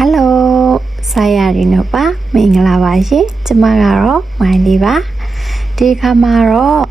ဟယ်လိုဆိုင်ရာရီနော်ပါမင်္ဂလာပါရှင်ကျမကတော့မိုင်းလေးပါဒီခါမှာတော့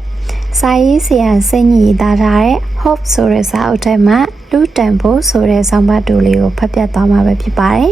စာရေးဆရာစင်ကြီးတာထားတဲ့ hope ဆိုတဲ့စာအုပ်ထဲမှာလူတန်ဖို့ဆိုတဲ့ဆောင်းပါးတူလေးကိုဖတ်ပြသွားမှာပဲဖြစ်ပါတယ်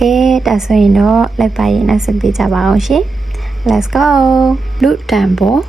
ကဲဒါဆိုရင်တော့လက်ပါရင်နဲ့ဆက်ပြကြပါအောင်ရှင် let's go လူတန်ဖို့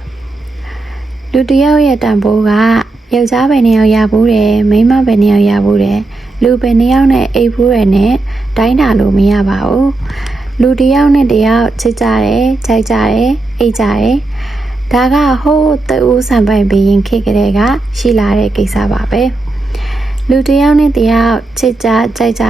လူတစ်ယောက်ရဲ့တန်ဖိုးကယောက်ျားပဲနှစ်ယောက်ရဘူးတယ်မိန်းမပဲနှစ်ယောက်ရဘူးတယ်လူပဲနှစ်ယောက်နဲ့အိပ်ဘူးတယ်နဲ့ တိုင်းတာလို့မရပါဘူးလူတစ်ယောက်နဲ့တစ်ယောက်ချစ်ကြတယ်ကြိုက်ကြတယ်အိပ်ကြတယ်ဒါကဟိုးတူးဆံပိုင်ဘရင်ခေတ်ကလေးကရှိလာတဲ့ကိစ္စပါပဲလူတစ်ယောက်နဲ့တစ်ယောက်ချစ်ကြကြိုက်ကြ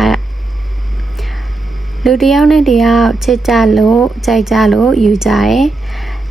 လူတစ်ယောက်နဲ့တစ်ယောက်ချစ်ကြလို့ကြိုက်ကြလို့ယူကြတယ်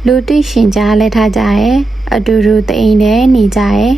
လူတိရှင်ကြလက်ထားကြတယ် အတူတူတအိမ်နဲ့နေကြတယ်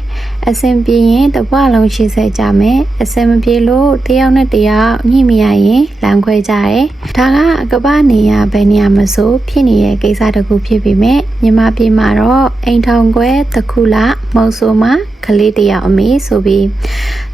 အဆင်ပြေရင်တစ်ပွားလုံးရှိစေကြမယ်အဆင်မပြေလို့တယောက်နဲ့တယောက်ညှိမရရင်လမ်းခွဲကြတယ်ဒါကကပ္ပနေရဘယ်နေရာမဆိုဖြစ်နေတဲ့ကိစ္စတစ်ခုဖြစ်ပေမဲ့မြန်မာပြည်မှာတော့အိမ်ထောင်ခွဲတစ်ခုလမဟုတ်ဆိုမှကလေးတယောက်အမေဆိုပြီး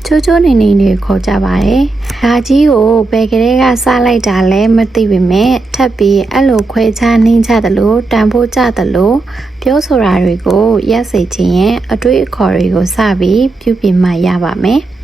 ချိုးချိုးနေနေတွေခေါ်ကြပါတယ်ဒါကြီးကိုဘယ်ကလေးကစလိုက်တာလဲမသိပေမဲ့ထပ်ပြီးအဲ့လိုခွဲခြားနှင်းချတယ်လို့တန်ဖိုးကြတယ်လို့ပြောဆိုတာတွေကိုရက်စိတ်ချင်းရဲ့အတွေ့အခေါ်တွေကိုစပြီးပြုပြင်မှရပါမယ်။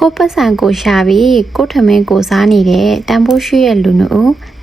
ကိုပတ်စံကိုရှာပြီးကိုထမင်းကိုစားနေတဲ့တန်ဖိုးရှိရဲ့လူနု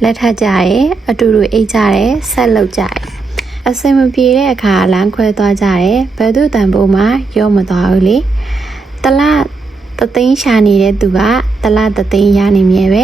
လက်ထပ်ကြရဲ့အတူတူအိတ်ကြတဲ့ဆက်လုပ်ကြရဲ့အစင်မပြေတဲ့အခါလမ်းခွဲသွားကြတယ်ဘယ်သူတန်ဖိုးမှရောမသွားဘူးလေတလားတသိန်းရှာနေတဲ့သူကတလားတသိန်းရနေမြဲပဲ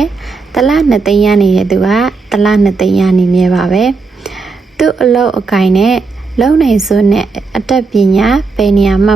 တလားနှစ်သိန်းရနေတဲ့သူကတလားနှစ်သိန်းရနေမြဲပါပဲသူ့အလုပ်အကင်နဲ့ လုံနိုင်စွန်းနဲ့အတက်ပညာဘယ်နေရာမှ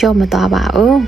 ရော့မသွားပါဘူး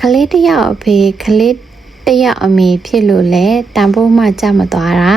ကလေးတယောက်အဖေကလေးတယောက်အမေဖြစ်လို့လဲတန်ဖိုးမှကြမသွားတာ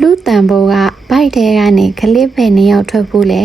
လူတန်ဖိုးကဘိုက်ထဲကနေကလေးပဲနှစ်ယောက်ထွက်ဖို့လဲ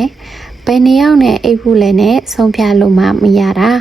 ဘယ်နှစ်ယောက်နဲ့အိပ်ဖို့လဲနဲ့ဆုံးဖြတ်လို့မှမရတာ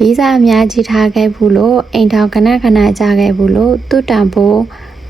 ရေးစားအများကြီးထားခဲ့ဘူးလို့အိမ်ထောင်ခဏခဏကြားခဲ့ဘူးလို့သူ့တန်ဖိုး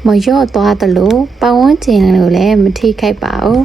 မလျော့သွားသလိုပတ်ဝန်းကျင်လို့လည်းမထိခိုက်ပါဘူး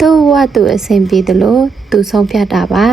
သူ့ဘဝသူအဆင်ပြေသလိုသူဆုံးဖြတ်တာပါ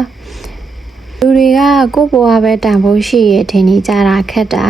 လူတွေကကိုယ့်ဘဝပဲတန်ဖိုးရှိရထင်နေကြတာခက်တာ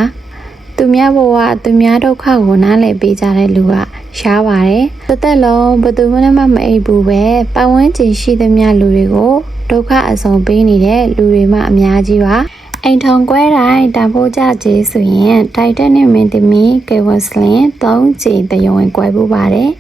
သူများဘဝသူများဒုက္ခကိုနားလည်ပေးကြတဲ့လူကရှားပါတယ်တစ်သက်လုံးဘယ်သူမှမမအိပ်ဘူးပဲပတ်ဝန်းကျင်ရှိသမျှလူတွေကိုဒုက္ခအဆုံးပေးနေတဲ့လူတွေမှအများကြီးပါအိမ်ထောင်ကွဲတိုင်းတန်ဖိုးကြကြီးဆိုရင်တိုက်တက်နဲ့မင်းသမီးကေဝစလင်၃ချိန်တယဝင်ကွဲပူပါတယ်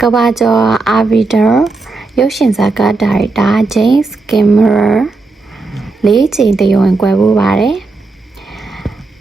ကဘာကျော်အာဗီတာ ရုပ်ရှင်ဇာတ်ကားဒါရိုက်တာ James Cameron လေးချိန်တယဝင်ကွဲပူပါတယ်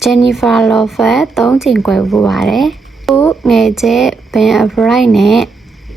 Jennifer Lopez ၃ချိန်ကွဲပူပါတယ်သူငယ်ကျဲ Ben Affleck နဲ့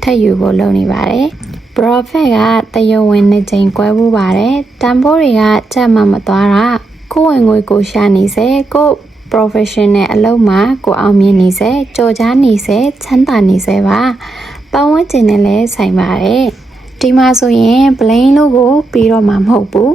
ထပ်ယူဖို့လုပ်နေပါတယ် Prophet ကတယဝင်နှစ်ချိန်ကွဲပူပါတယ်တန်ဖိုးတွေကချက်မှမသွားတာကိုယ်ဝင်ငွေကိုရှာနေစေကို professional အလုပ်မှာကိုအောင်မြင်နေစေကြော်ကြားနေစေချမ်းသာနေစေပါပတ်ဝန်းကျင်နဲ့လည်းဆိုင်ပါတယ် ဒီမှာဆိုရင် plain လို့ကိုပြီးတော့မှမဟုတ်ဘူး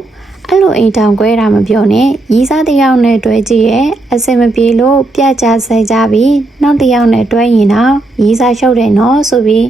အဲ့လိုအိမ်တောင်ကွဲတာမပြောနဲ့ရီးစားတစ်ယောက်နဲ့တွဲကြည့်ရဲ့အစင်မပြေလို့ပြကြဆဲကြပြီးနောက်တစ်ယောက်နဲ့တွဲရင်တော့ရီးစားရှုပ်တယ်နော်ဆိုပြီး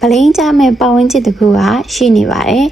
ပလိန်ကြမဲ့ပတ်ဝန်းကျင်တစ်ခုကရှိနေပါတယ်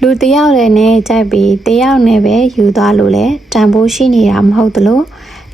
လူတစ်ယောက်လည်းနဲ့ကြိုက်ပြီးတစ်ယောက်နဲ့ပဲယူသွားလို့လဲတန်ဖိုးရှိနေတာမဟုတ်သလို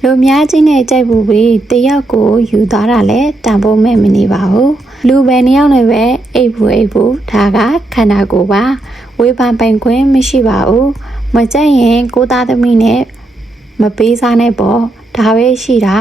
လူများကြီးနဲ့ကြိုက်ဘူးပြီးတစ်ယောက်ကိုယူသွားတာလဲတန်ဖိုးမဲ့မနေပါဘူး လူပဲနှစ်ယောက်နဲ့ပဲအိပ်ဘူးအိပ်ဘူးဒါကခန္ဓာကိုယ်ပါဝေဖန်ပိုင်ခွင့်မရှိပါဘူးမကြိုက်ရင်ကိုသားသမီးနဲ့မပေးစားနဲ့ပေါ့ဒါပဲရှိတာ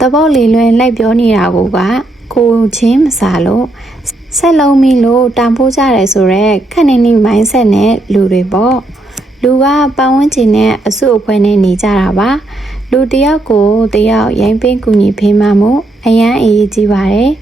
တပုတ်လီလွင်လိုက်ပြောနေတာကိုကကိုချင်းမစားလို့ဆက်လုံးမီလို့တန်ဖိုးကြတယ်ဆိုတော့ခက်နေနေ mindset နဲ့လူတွေပေါ့လူကပတ်ဝန်းကျင်နဲ့အစုအဖွဲ့နဲ့နေကြတာပါလူတယောက်ကိုတယောက်ရိုင်းပင်းကူညီဖေးမှမှုအရန်အေးကြီးပါတယ်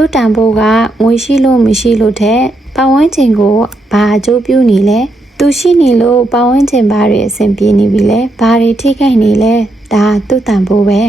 လူတန်ဖိုးကငွေရှိလို့မရှိလို့တဲ့ပတ်ဝန်းကျင်ကိုဘာအကျိုးပြုနေလဲသူရှိနေလို့ပတ်ဝန်းကျင်ဘာတွေအဆင်ပြေနေပြီလဲဘာတွေထိခိုက်နေလဲဒါသူ့တန်ဖိုးပဲ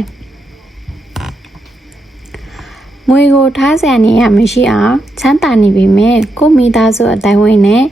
ငွေကိုထားစရာနေရမရှိအောင်ချမ်းသာနေပြီမဲ့ကိုမိသားစုအတိုင်းဝိုင်းနဲ့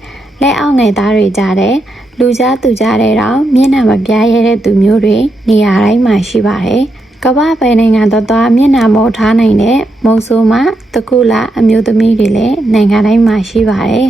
လက်အောက်ငယ်သားတွေကြတဲ့လူကြားသူကြားတဲ့တော့မျက်နှာမပြားရတဲ့သူမျိုးတွေနေရာတိုင်းမှာရှိပါတယ် ကမ္ဘာပဲနိုင်ငံတော်တော်မျက်နှာမောထားနိုင်တဲ့မုံဆိုးမှတကုလအမျိုးသမီးတွေလည်းနိုင်ငံတိုင်းမှာရှိပါတယ်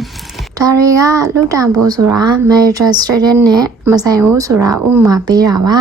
ဒါတွေကလူတန်ဖို့ဆိုတာ marital status နဲ့မဆိုင်ဘူးဆိုတာဥပမာပေးတာပါ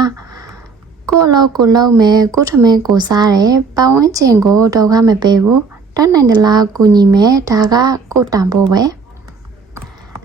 ကိုယ့်အလောက်ကိုလုံးမယ်ကိုယ့်ထမင်းကိုစားတယ်ပတ်ဝန်းကျင်ကိုဒုက္ခမပေးဘူးတတ်နိုင်သလားကူညီမယ်ဒါကကိုယ့်တန်ဖို့ပဲ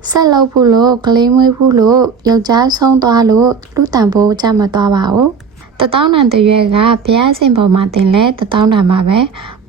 ဆက်လုပ်ဖို့လို့ကလေးမွေးဖို့လို့ယောက်ျားဆုံးသွားလို့လူတန်ဖို့ကြမသွားပါဘူး တတောင်းတန်တရွက်ကဘုရားရှင်ပေါ်မှာတင်လဲတတောင်းတန်မှာပဲ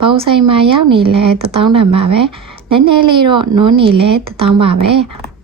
ဘုံဆိုင်မှာရောက်နေလဲတတောင်းတန်မှာပဲနည်းနည်းလေးတော့နုံးနေလဲတတောင်းပါပဲ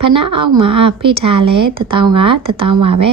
ဖနက်အောက်မှာဖိထားလဲတတောင်းကတတောင်းပါပဲ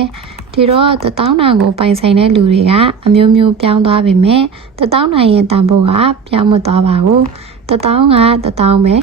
ဒီတော့တတောင်းတန်ကိုပိုင်ဆိုင်တဲ့လူတွေကအမျိုးမျိုးပြောင်းသွားပြီမဲ့တတောင်းတန်ရဲ့တန်ဖိုးကပြောင်းမသွားပါဘူး တတောင်းကတတောင်းပဲ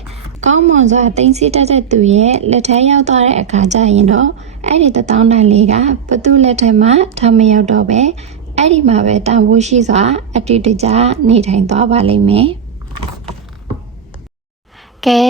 ကောင်းမွန်စွာတင်စီတတ်တဲ့သူရဲ့လက်ထဲရောက်သွားတဲ့အခါကျရင်တော့အဲ့ဒီတတောင်းတန်လေးကဘသူလက်ထဲမှာထားမရောက်တော့ပဲအဲ့ဒီမှာပဲတန်ဖိုးရှိစွာအတူတကျနေထိုင်သွားပါလိမ့်မယ်ကဲ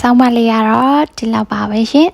ဆောင်းမလေးကတော့ဒီလောက်ပါပဲရှင်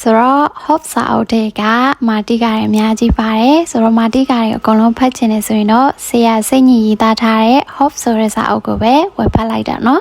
ဆိုတော့ hop စာအုပ်တွေကမာတိကတွေအများကြီးပါတယ်ဆိုတော့မာတိကတွေအကုန်လုံးဖတ်ချင်နေဆိုရင်တော့ဆရာစိတ်ညစ်ရေးသားထားတဲ့ hop ဆိုတဲ့စာအုပ်ကိုပဲဝယ်ဖတ်လိုက်တာเนาะ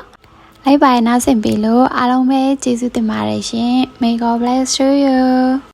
လိုက်ပါရနာဆင်ပြီလို့အားလုံးပဲကျေးဇူးတင်ပါတယ်ရှင် May God bless you